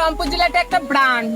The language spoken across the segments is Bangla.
রংপুর জেলাতে একটা ব্র্যান্ড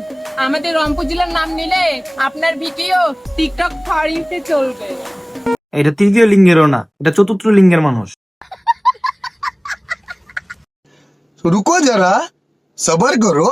আমাদের রংপুর জেলার নাম নিলে আপনার ভিডিও টিকটক ফরিংতে চলবে। এটা তৃতীয় লিঙ্গেরও না এটা চতুর্থ লিঙ্গের মানুষ। রুকো যারা সবার করো।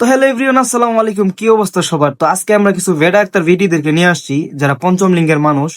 তো হ্যালো এভরিওন আসসালামু আলাইকুম কি অবস্থা সবার? তো আজকে আমরা কিছু ভেডা একটার ভিডিওদেরকে নিয়ে আসছি যারা পঞ্চম লিঙ্গের মানুষ।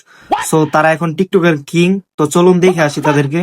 সো তারা এখন টিকটকের কিং তো চলুন দেখে আসি তাদেরকে।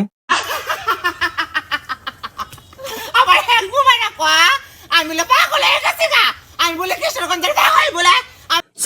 বলে কিশোরগঞ্জের পাগল বলে।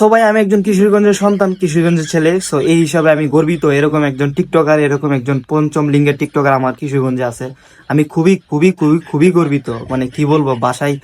সবাই আমি একজন কিশোরগঞ্জের সন্তান কিশোরগঞ্জের ছেলে। সো এই হিসাবে আমি গর্বিত এরকম একজন টিকটকার এরকম একজন পঞ্চম লিঙ্গের টিকটকার আমার কিশোরগঞ্জে আছে। আমি খুবই খুবই খুবই খুবই গর্বিত। মানে কি বলব বাসায়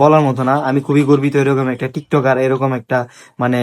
বলার মতো না। আমি খুবই গর্বিত এরকম একটা টিকটকার এরকম একটা মানে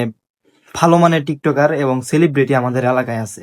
ভালো মানের টিকটকার এবং সেলিব্রিটি আমাদের এলাকায় আছে।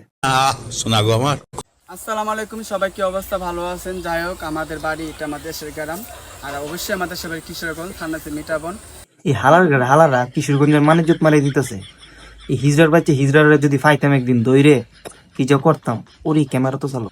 শোনা আমার। আসসালামু আলাইকুম সবাই কি অবস্থা? ভালো আছেন? যাই হোক আমাদের বাড়ি এটা আমাদের দেশের গ্রাম। আর অবশ্যই আমাদের সবাই কিশোরগঞ্জ থানাতে মিটাবন এই হালার হালারা কিশোরগঞ্জের মানিজ্যত মারিয়ে দিতেছে। এই হিজড়ার বাচ্চা হিজড়ারে যদি ফাইতাম একদিন দইরে কি যে করতাম? ওরই ক্যামেরা তো চালো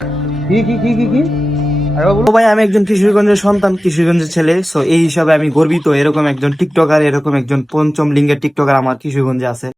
ও ভাই আমি একজন কিশোরগঞ্জের সন্তান কিশোরগঞ্জের ছেলে সো এই হিসাবে আমি গর্বিত। এরকম একজন টিকটকার এরকম একজন পঞ্চম লিঙ্গের টিকটকার আমার কিশোরগঞ্জে আছে।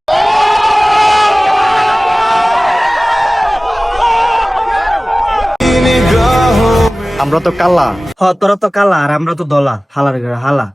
আমরা তো কালা। হ তোরা তো কালা আর আমরা তো দলা হালার হালা।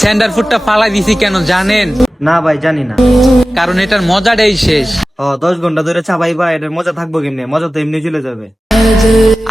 স্যান্ডার ফুডটা ফালাই দিছি কেন জানেন? না ভাই জানি না। কারণ এটার মজাটাই শেষ। ও দশ ঘণ্টা ধরে চাবাইবা এটার মজা থাকব কেমনি? মজা তো এমনি চলে যাবে।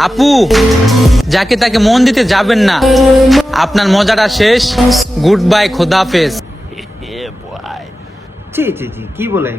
আপু যাকে তাকে মন দিতে যাবেন না। আপনার মজাটা শেষ। গুড বাই খোদাফেজ জি জি জি কি বলে?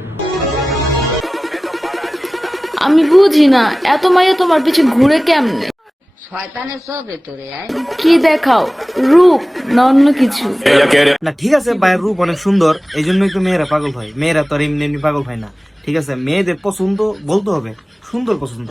আমি বুঝি না এত মাইয়া তোমার পিছে ঘুরে কেমনে? শয়তানের সব ভেতরে কি দেখাও? রূপ না অন্য কিছু? না ঠিক আছে ভাইয়ের রূপ অনেক সুন্দর এই জন্যই তো মেয়েরা পাগল হয়। মেয়েরা তো আর এমনি এমনি পাগল হয় না। ঠিক আছে মেয়েদের পছন্দ বলতে হবে সুন্দর পছন্দ।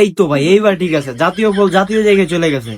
এই তো ভাই এইবার ঠিক আছে জাতীয় ফল জাতীয় জায়গায় চলে গেছে।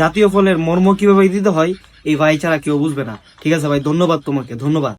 জাতীয় ফলের মর্ম কীভাবে দিতে হয় এই ভাই ছাড়া কেউ বুঝবে না। ঠিক আছে ভাই ধন্যবাদ তোমাকে ধন্যবাদ।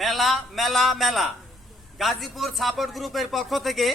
মেলা মেলা মেলা। গাজীপুর সাপোর্ট গ্রুপের পক্ষ থেকে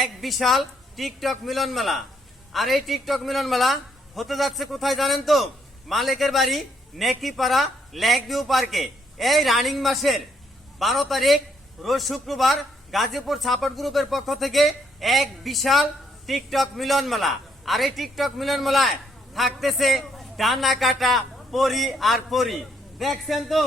এক বিশাল টিকটক মিলন মেলা। আর এই টিকটক মিলন মেলা হতে যাচ্ছে কোথায় জানেন তো? মালিকের বাড়ি নেকিপাড়া লেক ভিউ পার্কে। এই রানিং মাসের বারো তারিখ, রোজ শুক্রবার গাজীপুর সাপোর্ট গ্রুপের পক্ষ থেকে এক বিশাল টিকটক মিলন মেলা। আর এই টিকটক মিলন মেলায় থাকতেছে ডানা কাটা, পরি আর পরি। দেখছেন তো?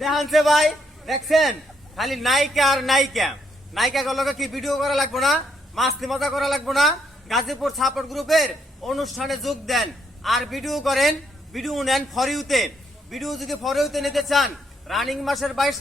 দেখানছে ভাই, দেখছেন? খালি নায়িকা আর নায়িকা। নায়িকা গুলোকে কি ভিডিও করা লাগবো না? মাস্তি মজা করা লাগবো না? গাজীপুর সাপোর্ট গ্রুপের অনুষ্ঠানে যোগ দেন। আর ভিডিও করেন ভিডিও নেন ফরিউতে। ভিডিও যদি ফরিউতে নিতে চান রানিং মাসের বাইশ,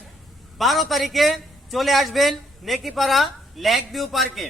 বারো তারিখে চলে আসবেন নেকিপাড়া লেক ভিউ পার্কে।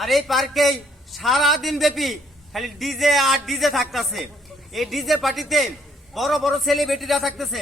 আর এই পার্কেই সারা দিন ব্যাপী খালি ডিজে আর ডিজে থাকতেছে। এই ডিজে পার্টিতে বড় বড় সেলিব্রিটিরা থাকতেছে।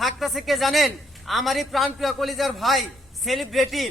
থাকতেছে কে জানেন? আমারই প্রাণপ্রিয় কলিজার ভাই সেলিব্রিটি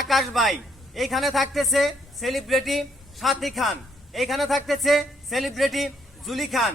আকাশ ভাই। এইখানে থাকতেছে সেলিব্রিটি সাথী খান। এখানে থাকতেছে সেলিব্রিটি জুলি খান।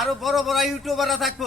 আরও বড় বড় ইউটিউবাররা থাকব।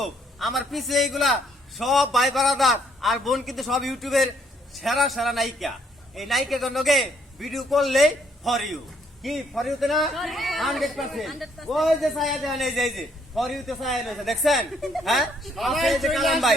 আমার পিছে এইগুলা সব ভাই বারাদার আর বোন কিন্তু সব ইউটিউবের সেরা সেরা নায়িকা। এই নায়িকা গণকে ভিডিও করলে ফর ইউ কি ফর ইউতে না? হান্ড্রেড পার্সেন্ট ওই যে ছায়া দেওয়া নেই যে। দেখছেন? হ্যাঁ? আছে এই যে কালাম ভাই।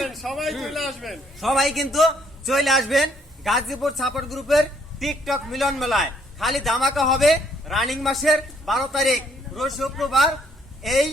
সবাই কিন্তু চলে আসবেন গাজীপুর সাপোর্ট গ্রুপের টিকটক মিলন মেলায়। খালি ধামাকা হবে রানিং মাসের বারো তারিখ রোজ শুক্রবার। এই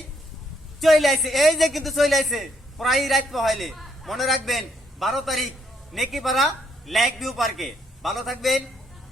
চলে আইছে এই যে কিন্তু চলে আইছে প্রায় রাত হইলে মনে রাখবেন বারো তারিখ নেকিপাড়া লেক ভিউ পার্কে। ভালো থাকবেন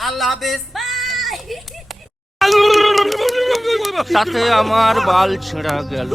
আল্লাহ হাফেজ। তাতে আমার বাল ছেঁড়া গেল।